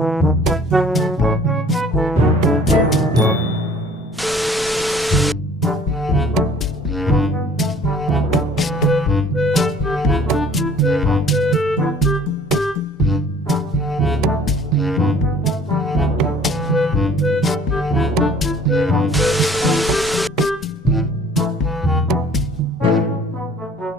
Mm-hmm.